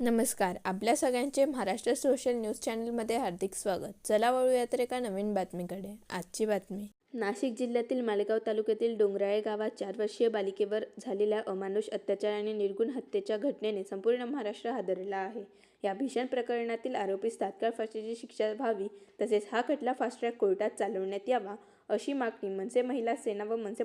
नमस्कार. आपल्या सगळ्यांचे महाराष्ट्र सोशल न्यूज चॅनलमध्ये हार्दिक स्वागत. चला वळूया तर एका नवीन बातमीकडे. आजची बातमी. नाशिक जिल्ह्यातील मालेगाव तालुक्यातील डोंगराळे गावात चार वर्षीय बालिकेवर झालेल्या अमानुष अत्याचार आणि निर्गुण हत्येच्या घटनेने संपूर्ण महाराष्ट्र हादरला आहे. या भीषण प्रकरणातील आरोपीस तात्काळ फाशीची शिक्षा व्हावी तसेच हा खटला फास्ट ट्रॅक कोर्टात चालवण्यात यावा अशी मागणी मनसे महिला सेना व मनसे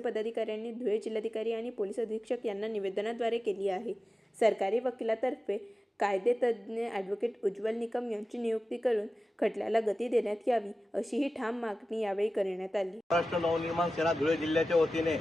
पदाधिकाऱ्यांनी धुळे जिल्हाधिकारी आणि पोलीस अधीक्षक यांना निवेदनाद्वारे केली आहे. सरकारी वकिलातर्फे कायदेतज्ज्ञ ॲडव्होकेट उज्ज्वल निकम यांची नियुक्ती करून खटल्याला गती देण्यात यावी अशी ही ठाम मागणी यावेळी करण्यात आली. महाराष्ट्र नवनिर्माण सेना धुळे जिल्ह्याच्या वतीने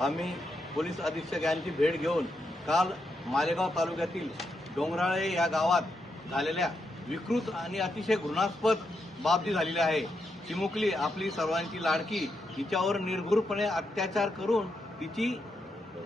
आम्ही पोलीस अधीक्षक यांची भेट घेऊन काल मालेगाव तालुक्यातील डोंगराळे या गावात झालेल्या विकृत आणि अतिशय घृणास्पद बाब जी झालेली आहे. चिमुकली आपली सर्वांची लाडकी तिच्यावर निर्घुरपणे अत्याचार करून तिची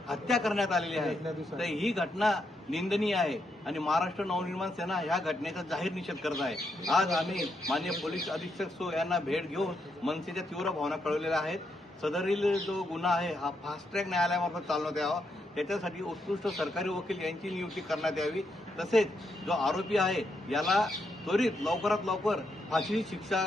हत्या करण्यात आलेली आहे. तर ही घटना निंदनीय आहे. आणि महाराष्ट्र नवनिर्माण सेना ह्या घटनेचा जाहीर निषेध करत आहे. आज आम्ही मान्य पोलीस अधीक्षक सो यांना भेट घेऊन मनसेच्या तीव्र भावना कळवलेल्या आहेत. सदरील जो गुन्हा आहे हा फास्ट ट्रॅक न्यायालयामार्फत चालवण्यात यावा. त्याच्यासाठी उत्कृष्ट सरकारी वकील यांची नियुक्ती करण्यात यावी. तसेच जो आरोपी आहे याला त्वरित लवकरात लवकर फाशी शिक्षा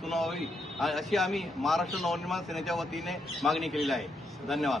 सुनावावी अशी आम्ही महाराष्ट्र नवनिर्माण सेनेच्या वतीने मागणी केलेली आहे. धन्यवाद.